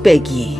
뚝배기.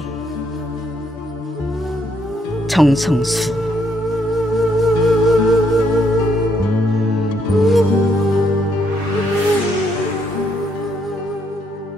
정성수.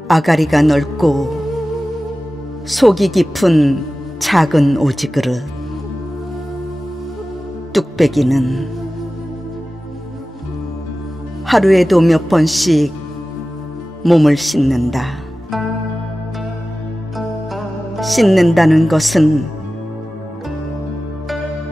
아가리가 넓고 속이 깊은 작은 오지그릇. 뚝배기는 하루에도 몇 번씩 몸을 씻는다. 씻는다는 것은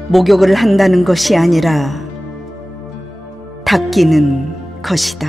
목욕을 한다는 것이 아니라 닦이는 것이다.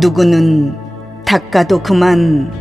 누구는 닦아도 그만,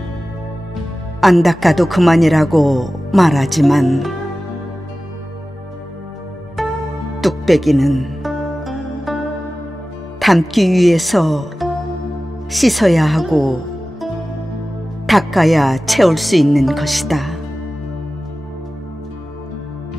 안 닦아도 그만이라고 말하지만 뚝배기는 담기 위해서 씻어야 하고 닦아야 채울 수 있는 것이다.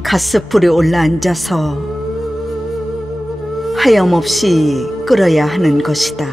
가스불에 올라앉아서 하염없이 끓어야 하는 것이다.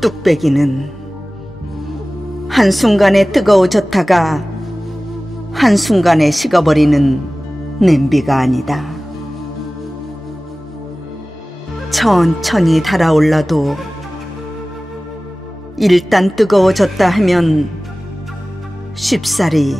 뚝배기는 한순간에 뜨거워졌다가 한순간에 식어버리는 냄비가 아니다. 천천히 달아올라도 일단 뜨거워졌다 하면 쉽사리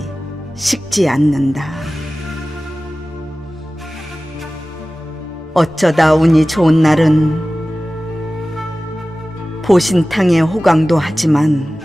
식지 않는다. 어쩌다 운이 좋은 날은 보신탕에 호강도 하지만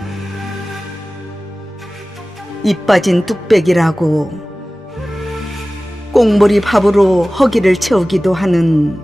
입 빠진 뚝배기라고 꽁보리 밥으로 허기를 채우기도 하는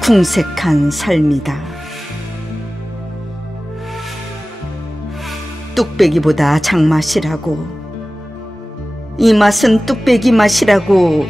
궁색한 삶이다. 뚝배기보다 장맛이라고. 이 맛은 뚝배기 맛이라고.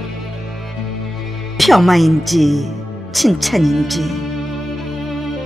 폄하인지 칭찬인지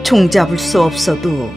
종잡을 수 없어도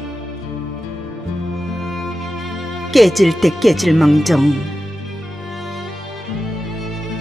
깨질 때 깨질 망정.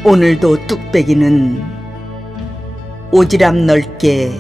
오늘도 뚝배기는 오지랖 넓게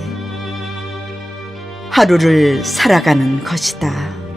하루를 살아가는 것이다.